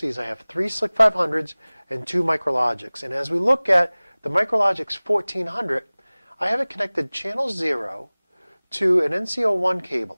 PLCs. I have three C500s and two MicroLogixes. And as we look at the MicroLogix 1400, I have it connected channel 0 to an NC01 cable.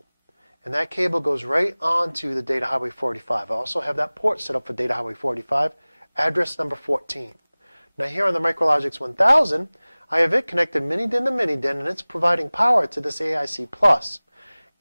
And that cable goes right onto the Data Highway 485. I also have that port set up for Data Highway 485, address number 14. Now here on the MicroLogix 1000, I have it connected mini-DIN to mini-DIN, and it's providing power to this AIC Plus.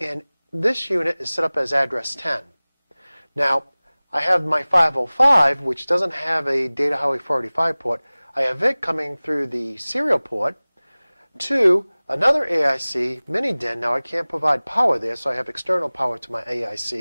And this unit is set up as address 10. Now, I have my 505, which doesn't have a Data Highway 485 port. I have it coming through the serial port to another AIC mini DIN. Now, I can't provide power there, so I have external power to my AIC.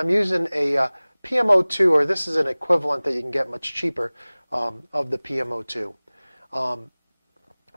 I'm using a uh, PM02, or this is an equivalent that you can get cheaper um, of the PM02. Um,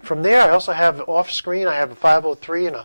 from there, I also have off screen, I have a 503 and a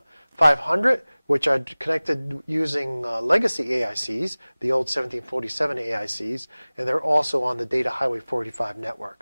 500, which are connected using legacy AICs, the old 1747 AICs, and they're also on the Data Highway 485 network.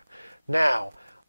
Now,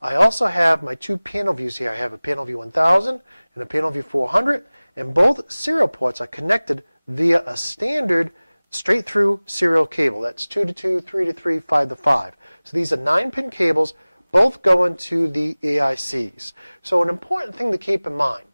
I also have the two PanelViews here. I have a PanelView 1000 and a PanelView 400, and both serial ports are connected via a standard straight through serial cable. That's 2 to 2, 3 to 3, 5 to 5. So these are 9 pin cables, both going to the AICs. So an important thing to keep in mind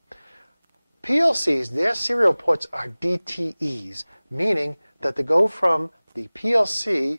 PLCs, their serial ports are DTEs, meaning that they go from the PLC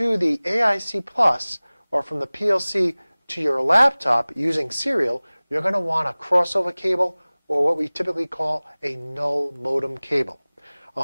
to the AIC Plus, or from the PLC to your laptop using serial, you're going to want a crossover cable or what we typically call a null modem cable.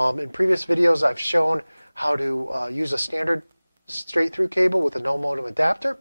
Um, in previous videos, I've shown how to uh, use a standard straight through cable with a null modem adapter,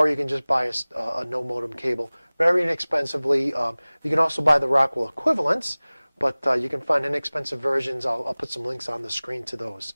or you can just buy a, uh, null modem cable very inexpensively. Um, you can also buy the Rockwell equivalents, but uh, you can find inexpensive versions. I'll, I'll put some links on the screen to those.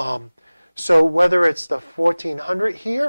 Um, so whether it's the 1400 here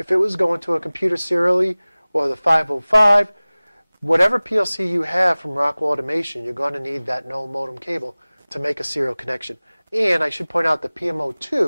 if it was going to a computer serially or the 505, whatever PLC you have from Rockwell Automation, you're going to need that null modem cable to make a serial connection. And as you point out, the PM02,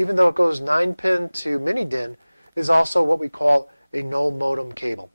even though it goes 9 pin to mini DIN, is also what we call a null modem cable.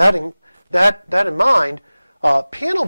That, that, that in mind, uh, panel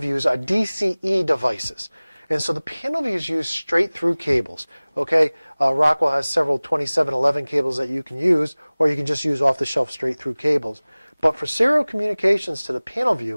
DCE devices. And so the panel is used straight through cables. Okay? Now, Rockwell several 2711 cables that you can use or you can just use off-the-shelf straight-through cables. But for serial communications to the PanelView,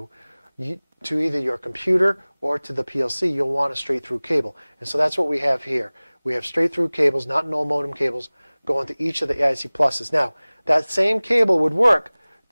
to either your computer or to the PLC, you'll want a straight-through cable. And so that's what we have here. We have straight-through cables, not null-modem cables. We'll look at each of the AIC pluses. Now, that same cable will work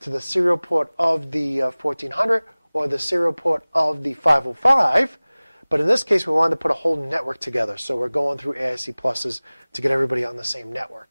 to the serial port of the uh, 1400 or the serial port of the 505, but in this case, we want to put a whole network together. So we're going through AIC pluses to get everybody on the same network.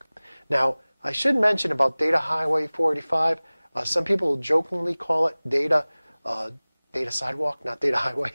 Now, I should mention about Data Highway 485. Yes, some people jokingly call it Data uh, in a sidewalk, but Data Highway.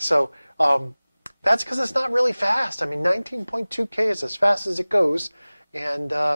So um, that's because it's not really fast. I mean, 19.2K is as fast as it goes. And uh,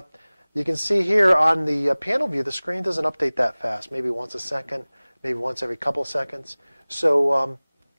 you can see here on the uh, PanelView, the screen doesn't update that fast. Maybe once a second, maybe once every couple of seconds. So um,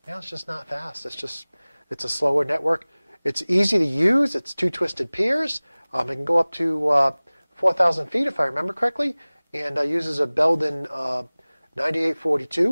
you know, it's just not fast. It's just it's a slower network. It's easy to use. It's two twisted pairs. I can go up to uh, 4,000 feet, if I remember correctly, and it uses a Belden uh, 9842.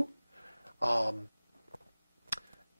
Um,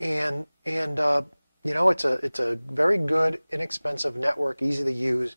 and, and uh, you know, it's a, it's a very good, inexpensive network, easy to use.